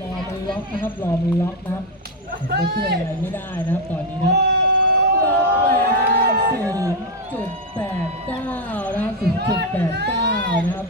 รอมันล็อกนะครับรอมันล็อกนะครับผมก็ช่วยอะไรไม่ได้นะครับ ตอนนี้นะครับล็อกแล้วสี่จุดแปดเก้านะครับสี่จุดแปดเก้านะครับ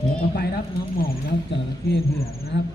เดี๋ยวต่อไปครับน้องหม่อมนะครับจระเข้เผือกนะครับ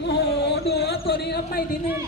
โอ้โหดูครับตัวนี้ครับไม่ดิ้นเลย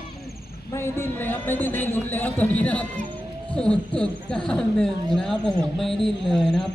ไม่ดิ้นเลยครับไม่ดิ้นในลุ้นเลยครับตัวนี้นะครับ ศูนย์จุดเก้าหนึ่งนะครับโอ้โหไม่ดิ้นเลยนะครับ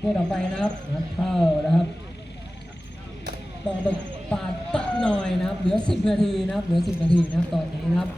ตัวต่อไปนะครับเข้านะครับต่อไปปาดตะหน่อยนะครับ เหลือ 10 นาทีนะครับ เหลือ 10 นาทีนะครับตอนนี้นะครับ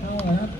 เข้านะครับ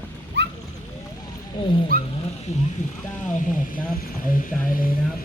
โอ้โหนะครับศูนย์จุดเก้าหกนะครับไปใจเลยนะครับ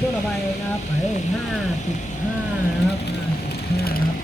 ช่วงต่อไปนะครับหมายเลขห้าสิบห้านะครับ ห้าสิบห้านะครับ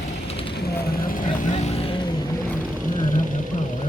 รอนะครับแต่ครับหมายเลขห้านะว่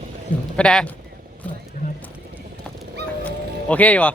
ายงไปไหนสดนะครับโอเคอยู่ปะ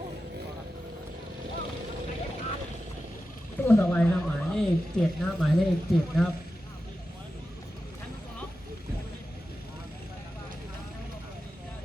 ตัวต่อไปนะครับหมายเลขเจ็ดนะหมายเลขเจ็ดนะครับ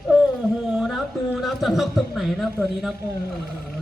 โอ้โหนับดูนับจะล็อกตรงไหนนับตัวนี้นับโอ้โห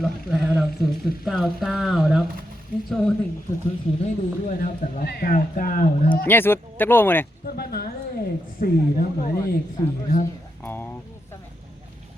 ล็อกแล้วนะครับศูนย์จุดเก้าเก้านะครับ นี่โชว์หนึ่งจุดศูนย์ศูนย์ให้ดูด้วยนะครับแต่ล็อกเก้าเก้านะครับง่ายสุดจักโลมือเนี่ยต่อไปหมายเลขสี่นะครับหมายเลขสี่นะครับอ๋อ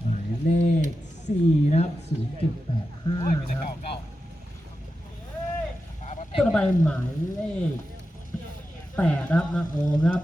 หมายเลขสี่นะครับศูนย์จุดแปดห้านะครับต่อไปหมายเลขแปดนะครับนะโอมครับ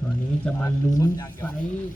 ตอนนี้จะมาลุ้นไซส์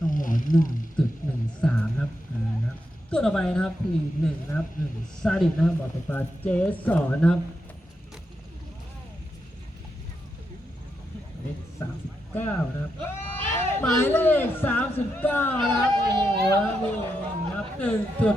ต้องหมอหนึ่งจุดหนึ่งสามนะครับอ่านะครับ ตัวต่อไปนะครับคือหนึ่งนะครับหนึ่งซาดิสนะครับบอกต่อไปเจสอนนะครับเลขสามสิบเก้านะครับหมายเลขสามสิบเก้านะครับโอ้โหนี่นะครับหนึ่งจุด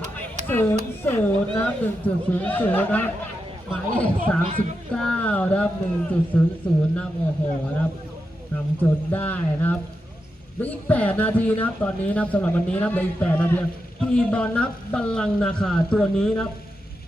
ศูนย์ศูนย์นะครับหนึ่งจุดศูนย์ศูนย์นะครับหมายเลขสามสิบเก้านะครับหนึ่งจุดศูนย์ศูนย์นะครับโอ้โหนะครับทำจนได้นะครับ เหลืออีกแปดนาทีนะครับ ตอนนี้นะครับสำหรับวันนี้นะครับเหลืออีกแปดนาทีพี่บอลนับบัลลังก์นาคาตัวนี้นะครับ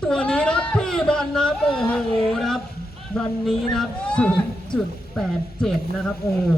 ตัวนี้นะครับพี่บอลนับโอ้โหนะครับ วันนี้นะครับ0.87 นะครับ โอ้โห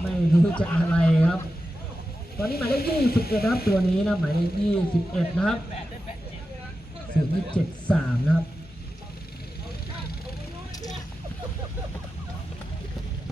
ไม่รู้จะอะไรครับ ตอนนี้หมายเลข21นะครับตัวนี้นะหมายเลข21 นะครับ0.73 นะครับ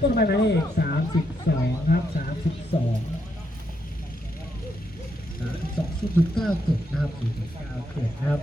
ต้นไปหมายเลข32ครับ32 32 0.97นะครับ0.97นะครับ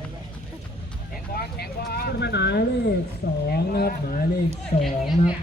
หมายเลขสองนะครับหมายเลขสองนะครับ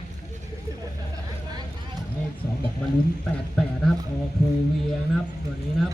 หมายเลขสองบอกมาลุ้นแปดแปดนะครับออกภูเวียงนะครับตัวนี้นะครับ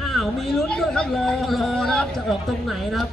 อ้าวมีลุ้นด้วยครับรอรอนะครับจะออกตรงไหนนะครับ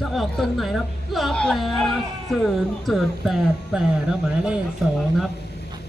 จะออกตรงไหนนะครับรอบแล้วศูนย์จุดแปดแปดนะหมายเลขสองนะครับ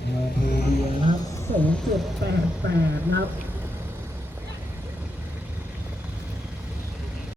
เวียงนะครับศูนย์จุดแปดแปดนะครับ